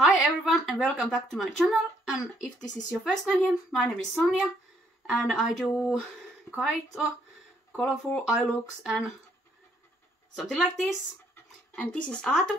Hi everyone and welcome back to my channel and if this is your first time here, my name is Sonja and I do quite uh, colorful eye looks and something like this. And this is Aatu,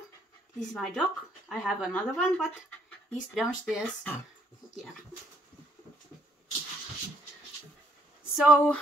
this is my dog. I have another one but he's downstairs. Yeah. So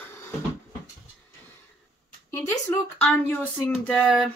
in this look I'm using the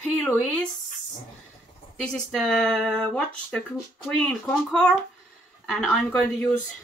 P. Louise this is the watch the Queen Conquer and I'm going to use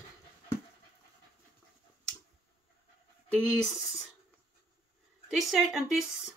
this this shade and this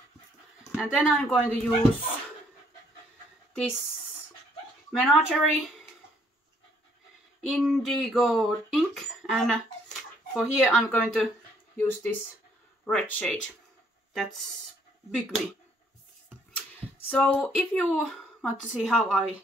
and then I'm going to use this Menagerie indigo ink and uh, for here I'm going to use this red shade. That's Big Me. So if you want to see how I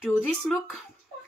do this look,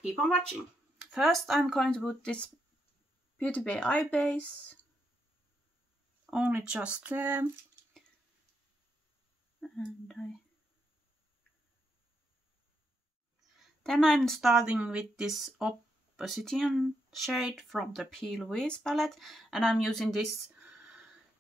keep on watching. First I'm going to put this Beauty Bay eye base, only just there. And I... Then I'm starting with this Obsidian shade from the P. Louise palette and I'm using this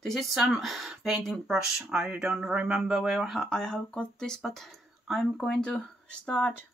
this is some painting brush I don't remember where I have got this but I'm going to start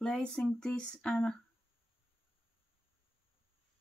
placing this and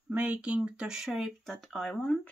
making the shape that I want.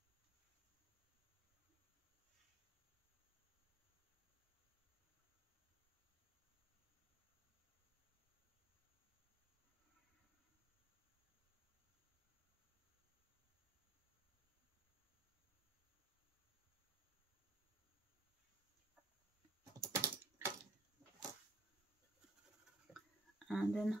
And then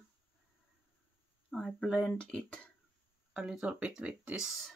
I blend it a little bit with this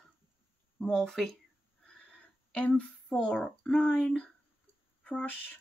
Morphe M49 brush.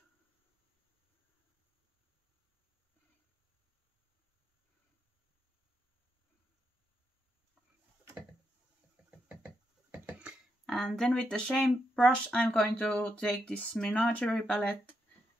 And then with the same brush I'm going to take this Menagerie palette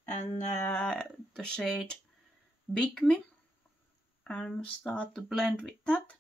and uh, the shade Big Me and start to blend with that.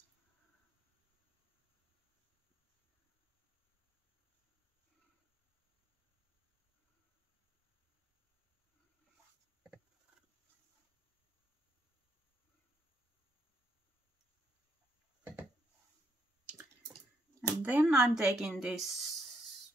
And then I'm taking this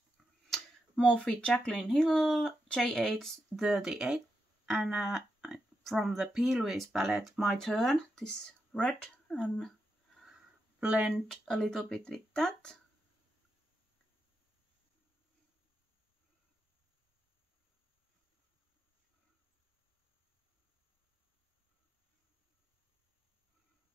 Morphe Jaclyn Hill J838 and uh, from the P. Louise palette My Turn, this red, and blend a little bit with that.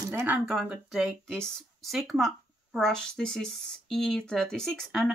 And then I'm going to take this Sigma brush, this is E36, and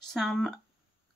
some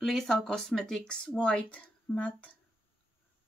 Lethal Cosmetics white matte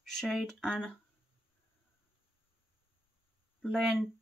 shade and blend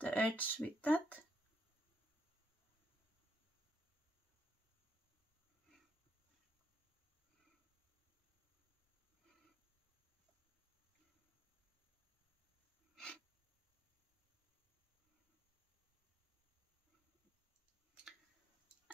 the edge with that.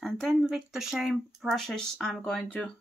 And then with the same brushes I'm going to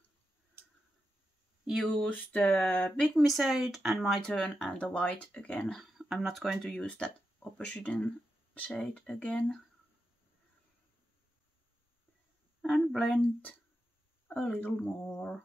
use the Big Me shade and my turn and the white again. I'm not going to use that Obsidian shade again. And blend a little more.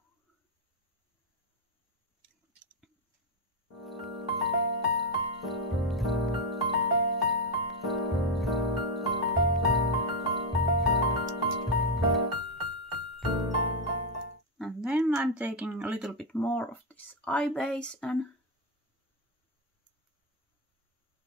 I'm taking a little bit more of this eye base and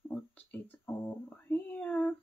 put it over here.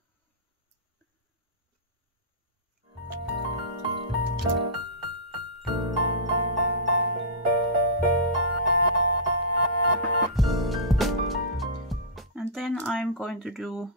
And then I'm going to do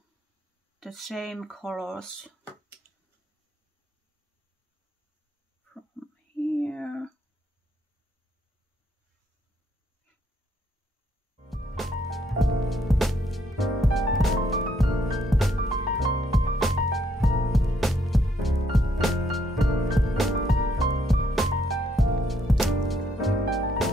the same colors from here.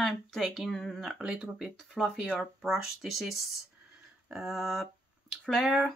I'm taking a little bit fluffier brush. This is uh, Flair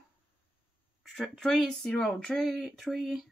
303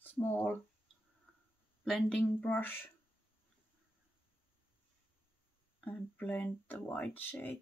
small blending brush and blend the white shade.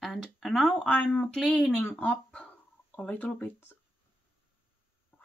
And now I'm cleaning up a little bit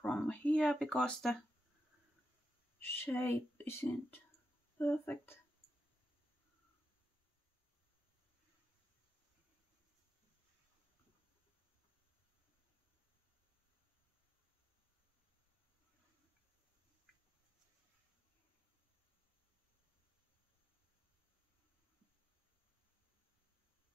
from here because the shape isn't perfect.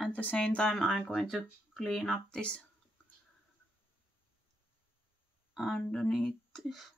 At the same time I'm going to clean up this underneath this.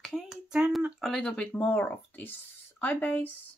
Okay, then a little bit more of this eye base.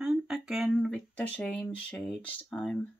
and again with the same shades. I'm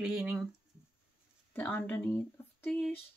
cleaning the underneath of this.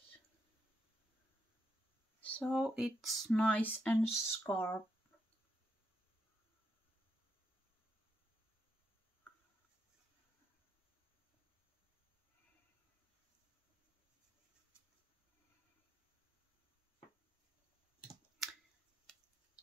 So it's nice and sharp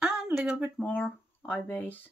and a little bit more eye base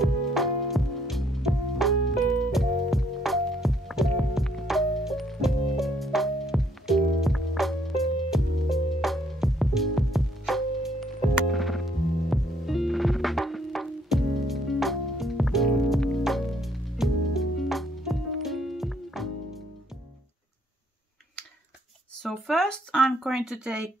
I'm going to take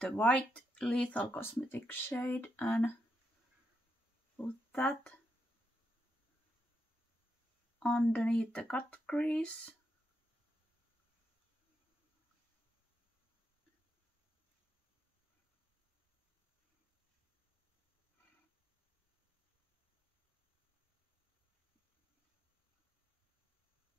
the white Lethal Cosmetic shade and put that underneath the cut crease.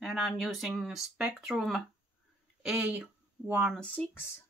And I'm using Spectrum A16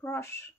brush.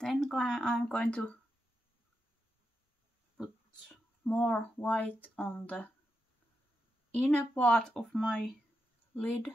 Then I'm going to put more white on the inner part of my lid.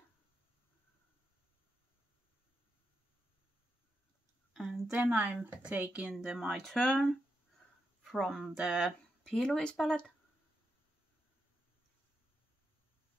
And then I'm taking the my turn from the P. Louise palette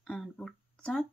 and put that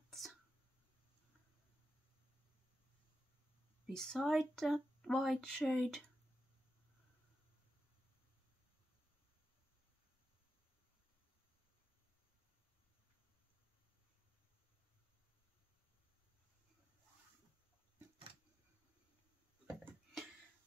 beside that white shade.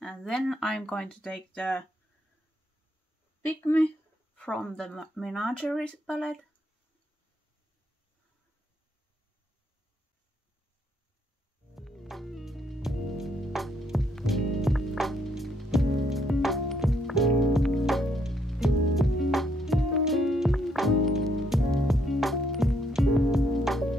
And then I'm going to take the Pygmy from the Menagerie palette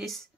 this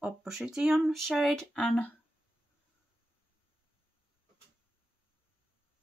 Obsidian shade and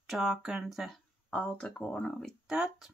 darken the outer corner with that.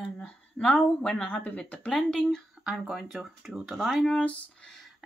And now, when I'm happy with the blending, I'm going to do the liners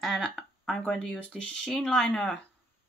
and I'm going to use this sheen liner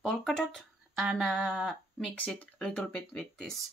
polka dot and uh, mix it a little bit with this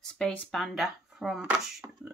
Space Panda from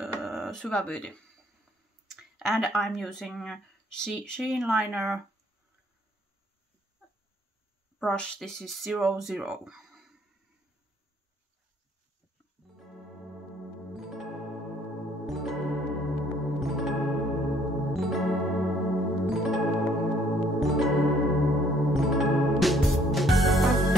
uh, Suva Beauty. And I'm using sheen liner brush, this is 00.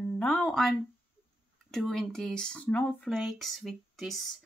And now I'm doing these snowflakes with this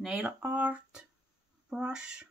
nail art brush.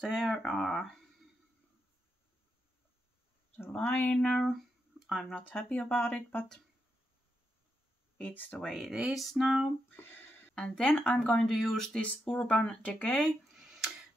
There are the liner. I'm not happy about it, but it's the way it is now. And then I'm going to use this Urban Decay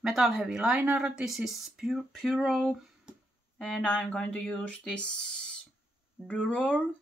Metal Heavy Liner. This is Pyro. And I'm going to use this Dural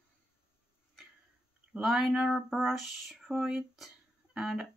liner brush for it. And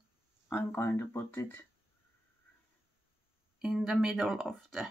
I'm going to put it in the middle of the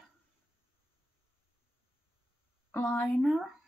liner.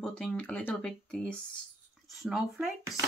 Putting a little bit these snowflakes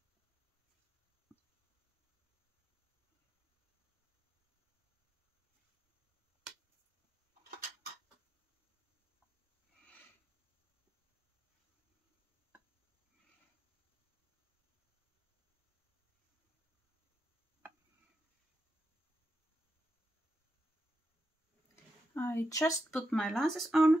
I just put my lenses on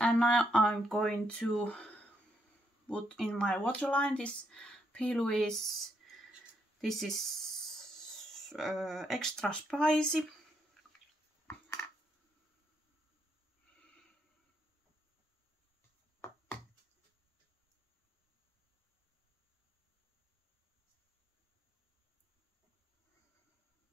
and now I'm going to put in my waterline this P. Louise. This is uh, extra spicy.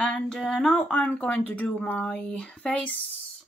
And uh, now I'm going to do my face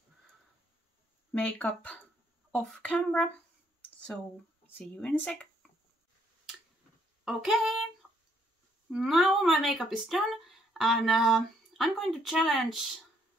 makeup off camera. So see you in a sec. Okay, now my makeup is done and uh, I'm going to challenge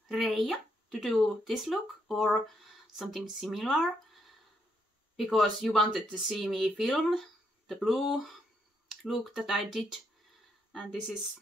Reija to do this look or something similar because you wanted to see me film the blue look that I did and this is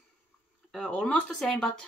uh, almost the same but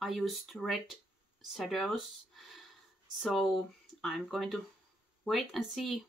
I used red shadows. So I'm going to wait and see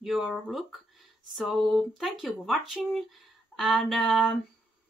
your look. So thank you for watching and um,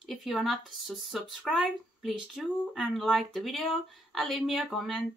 if you are not su subscribed please do and like the video and leave me a comment.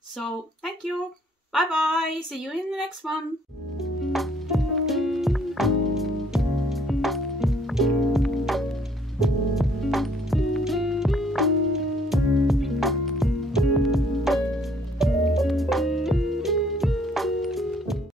So thank you. Bye bye see you in the next one